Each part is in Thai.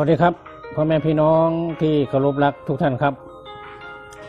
วัสดีครับพ่อแม่พี่น้องที่เคารพรักทุกท่านครับ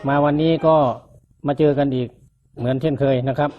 มาวันนี้ก็มาเจอกันอีกเหมือนเช่นเคยนะครับ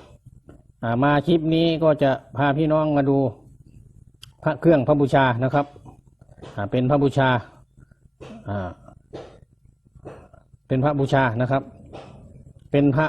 มาคลิปนี้ก็จะพาพี่น้องมาดูพระเครื่องพระบูชานะครับเป็นพระบูชาเป็นพระบูชานะครับ เป็นพระ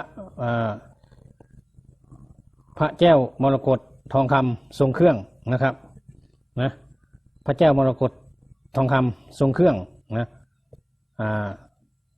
พระแก้วมรกตทองคำทรงเครื่องนะครับนะพระแก้วมรกต ทองคำทรงเครื่องนะอ่า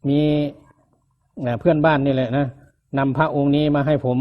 มีเพื่อนบ้านนี่แหละนะนำพระองค์นี้มาให้ผม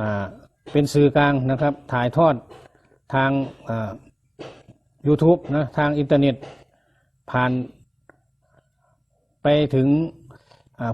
อ่าเป็นสื่อกลางนะครับ ถ่ายทอดทางอ่า YouTube นะทางอินเทอร์เน็ตผ่านไปถึง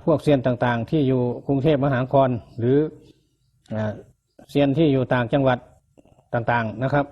พวกเซียนต่างๆ ที่อยู่กรุงเทพมหานคร หรืออเซียนที่อยู่ต่างจังหวัดต่างๆนะครับ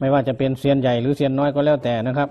ไม่ว่าจะเป็นเซียนใหญ่หรือเซียนน้อยก็แล้วแต่นะครับ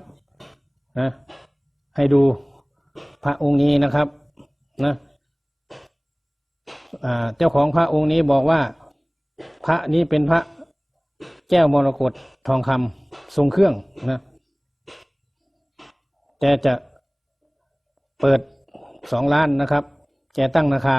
นะให้ดูพระองค์นี้นะครับนะเจ้าของพระองค์นี้บอกว่าพระนี้เป็นพระแก้วมรกตทองคำทรงเครื่องนะแกจะเปิดสองล้านนะครับ แกตั้งราคา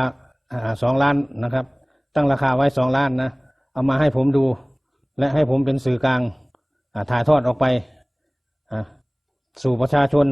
สองล้านนะครับ ตั้งราคาไว้สองล้านนะเอามาให้ผมดู และให้ผมเป็นสื่อกลางถ่ายทอดออกไปอ สู่ประชาชน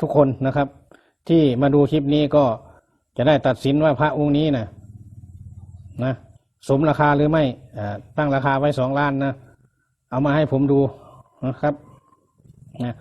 ทุกคนนะครับ ที่มาดูคลิปนี้ก็จะได้ตัดสินว่าพระองค์นี้นะนะสมราคาหรือไม่ตั้งราคาไว้สองล้านนะเอามาให้ผมดูนะครับนะ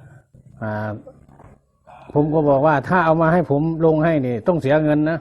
ผมก็บอกว่าถ้าเอามาให้ผมลงให้นี่ต้องเสียเงินนะ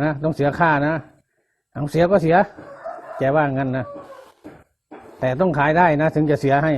นะต้องเสียค่านะเอาเสียก็เสียแกว่างั้นนะแต่ต้องขายได้นะ ถึงจะเสียให้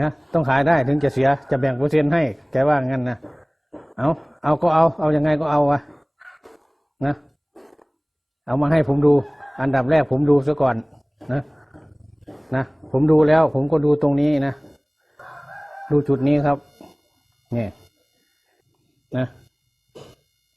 นะต้องขายได้ถึงจะเสียจะแบ่งเปอร์เซ็นต์ให้ แกว่างั้นนะเอาเอาก็เอา เอายังไงก็เอาวะนะ เอามาให้ผมดู อันดับแรกผมดูซะก่อนนะนะผมดูแล้ว ผมก็ดูตรงนี้นะ ดูจุดนี้ครับนี่นะ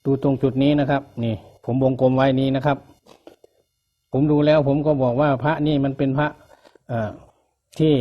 ดูตรงจุดนี้นะครับ นี่ ผมวงกลมไว้นี้นะครับ ผมดูแล้วผมก็บอกว่าพระนี่มันเป็นพระที่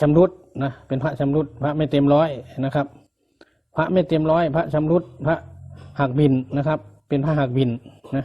ชำรุด นะเป็นพระชำรุดพระไม่เต็มร้อยนะครับ พระไม่เต็มร้อย พระชำรุดพระหักบินนะครับ เป็นพระหักบินนะ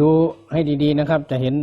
ดูให้ดีๆนะครับ จะเห็น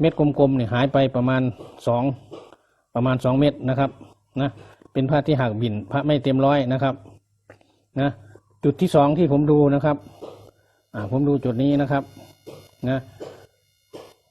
เม็ดกลมๆเนี่ยหายไปประมาณสองประมาณสองเม็ดนะครับนะเป็นพระที่หักบิน พระไม่เต็มร้อยนะครับนะจุดที่สองที่ผมดูนะครับอ่าผมดูจุดนี้นะครับนะ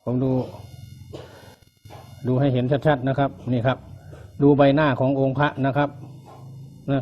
ผมดู ดูให้เห็นชัดๆนะครับ นี่ครับ ดูใบหน้าขององค์พระนะครับนะ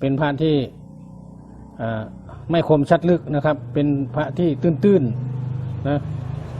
เป็นพระที่ไม่คมชัดลึกนะครับ เป็นพระที่ตื้นๆนะ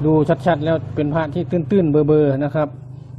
ดูชัดๆแล้วเป็นพระที่ตื้นๆเบอร์ๆนะครับ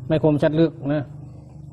ไม่คมชัดลึกนะ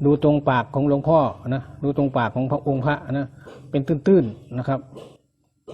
ดูตรงปากของหลวงพ่อนะดูตรงปากของพระองค์พระนะเป็นตื้นๆนะครับ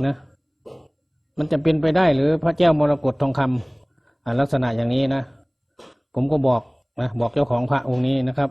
นะมันจะเป็นไปได้หรือพระแก้วมรกตทองคำอ่าลักษณะอย่างนี้นะ ผมก็บอกนะบอกเจ้าของพระองค์นี้นะครับ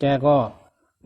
แกก็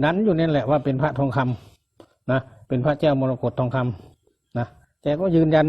นั้นอยู่นั่นแหละว่าเป็นพระทองคำนะเป็นพระเจ้ามรกตทองคำนะแกก็ยืนยัน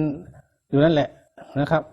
อยู่นั่นแหละนะครับ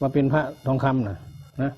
ว่าเป็นพระทองคำนะนะ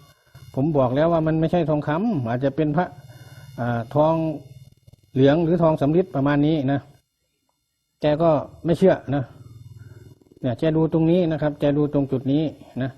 ผมบอกแล้วว่ามันไม่ใช่ทองคำอาจจะเป็นพระอทองเหลืองหรือทองสำริดประมาณนี้นะแกก็ไม่เชื่อนะเนี่ยจะดูตรงนี้นะครับจะดูตรงจุดนี้นะ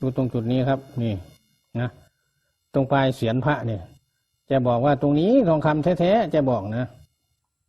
ดูตรงจุดนี้ครับ นี่นะตรงปลายเสียนพระเนี่ย จะบอกว่าตรงนี้ทองคำแท้ๆจะบอกนะ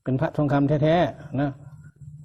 เป็นพระทองคำแท้ๆนะ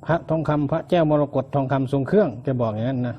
พระทองคำพระแก้วมรกตทองคำทรงเครื่อง จะบอกอย่างนั้นนะ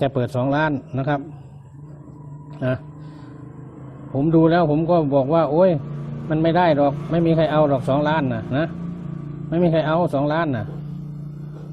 จะเปิดสองล้านนะครับนะผมดูแล้วผมก็บอกว่า โอ้ย มันไม่ได้หรอก ไม่มีใครเอาหรอกสองล้านนะนะไม่มีใครเอาสองล้านนะ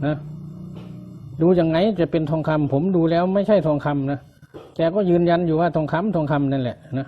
นะดูยังไงจะเป็นทองคำผมดูแล้วไม่ใช่ทองคำนะแกก็ยืนยันอยู่ว่าทองคำทองคำนั่นแหละนะ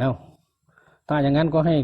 เอาถ้าอย่างนั้นก็ให้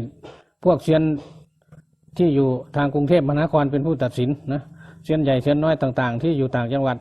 พวกเซียนที่อยู่ทางกรุงเทพมหานครเป็นผู้ตัดสินนะเซียนใหญ่เซียนน้อยต่าง ๆ ที่อยู่ต่างจังหวัด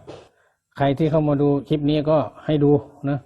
ใครที่เข้ามาดูคลิปนี้ก็ให้ดูนะ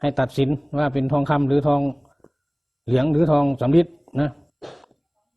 ให้ตัดสินว่าเป็นทองคำหรือทองเหลืองหรือทองสำริดนะ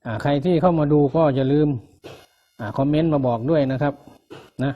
อ่าใครที่เข้ามาดูก็อย่าลืมอ่าคอมเมนต์มาบอกด้วยนะครับนะ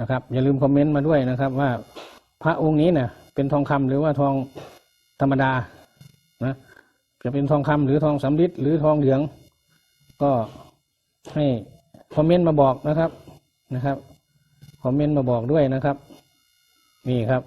นะครับ อย่าลืมคอมเมนต์มาด้วยนะครับ ว่าพระองค์นี้เนะ่ะเป็นทองคำหรือว่าทองธรรมดา นะจะเป็นทองคำหรือทองสำริดหรือทองเหลือง ก็ให้คอมเมนต์มาบอกนะครับนะครับคอมเมนต์มาบอกด้วยนะครับ นี่ครับ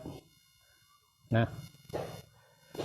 นะ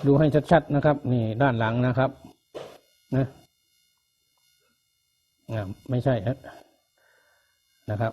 ดูให้ชัดๆนะครับ นี่ด้านหลังนะครับนะอ่าไม่ใช่ฮะนะครับ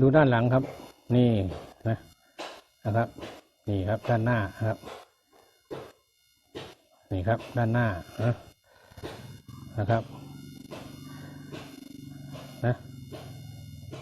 ดูด้านหลังครับ นี่นะนะครับ นี่ครับด้านหน้าครับ นี่ครับด้านหน้านะนะครับนะ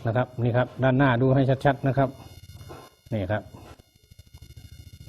นะครับนี่ครับด้านหน้าดูให้ชัดๆนะครับนี่ครับ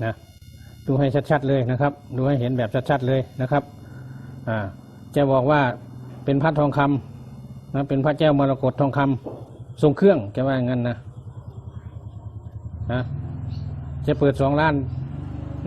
นะดูให้ชัดๆเลยนะครับ ดูให้เห็นแบบชัดๆเลยนะครับอ่าจะบอกว่าเป็นพระทองคำนะเป็นพระแก้วมรกตทองคำทรงเครื่องจะว่าอย่างนั้นนะนะจะเปิดสองล้าน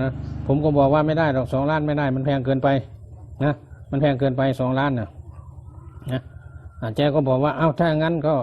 นะ ผมก็บอกว่าไม่ได้หรอกสองล้านไม่ได้ มันแพงเกินไปนะมันแพงเกินไปสองล้านนะนะอ่าแกก็บอกว่าเอ้าถ้าอย่างนั้นก็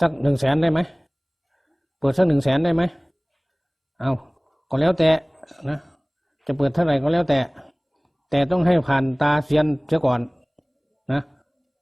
สักหนึ่งแสนได้ไหมเปิดสักหนึ่งแสนได้ไหมเอาก็แล้วแต่นะจะเปิดเท่าไหร่ก็แล้วแต่ แต่ต้องให้ผ่านตาเซียนเสียก่อนนะ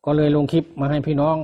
ก็เลยลงคลิปมาให้พี่น้อง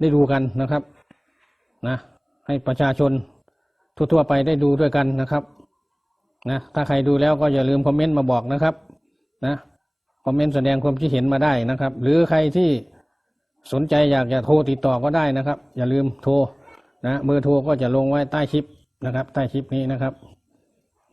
ได้ดูกันนะครับนะให้ประชาชนทั่วๆไปได้ดูด้วยกันนะครับ นะถ้าใครดูแล้วก็อย่าลืมคอมเมนต์มาบอกนะครับนะคอมเมนต์แสดงความคิดเห็นมาได้นะครับ หรือใครที่สนใจอยากจะโทรติดต่อก็ได้นะครับ อย่าลืมโทรนะเบอร์โทรก็จะลงไว้ใต้คลิปนะครับ ใต้คลิปนี้นะครับ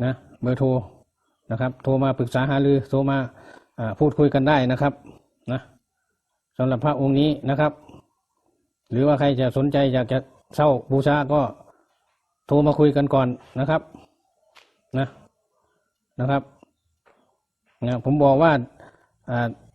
นะเบอร์โทรนะครับ โทรมาปรึกษาหารือ โทรมาพูดคุยกันได้นะครับนะสำหรับพระองค์นี้นะครับ หรือว่าใครจะสนใจอยากจะเช่าบูชาก็โทรมาคุยกันก่อนนะครับนะ นะครับนะผมบอกว่า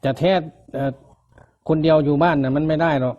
จะแท้คนเดียวอยู่บ้านนะมันไม่ได้หรอก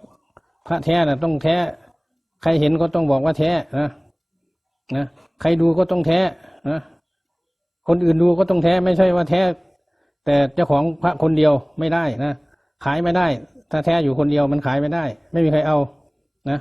พระแท้นะต้องแท้ ใครเห็นก็ต้องบอกว่าแท้นะนะใครดูก็ต้องแท้นะคนอื่นดูก็ต้องแท้ไม่ใช่ว่าแท้ แต่เจ้าของพระคนเดียวไม่ได้นะขายไม่ได้ ถ้าแท้อยู่คนเดียวมันขายไม่ได้ ไม่มีใครเอานะ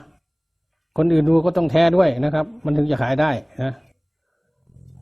คนอื่นดูก็ต้องแท้ด้วยนะครับ มันถึงจะขายได้นะ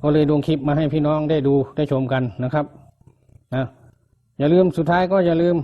ก็เลยลงคลิปมาให้พี่น้องได้ดูได้ชมกันนะครับนะอย่าลืมสุดท้ายก็อย่าลืม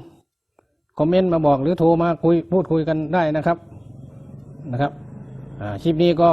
คอมเมนต์มาบอกหรือโทรมาคุยพูดคุยกันได้นะครับนะครับอ่าคลิปนี้ก็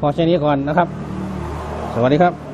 พอแค่นี้ก่อนนะครับ สวัสดีครับ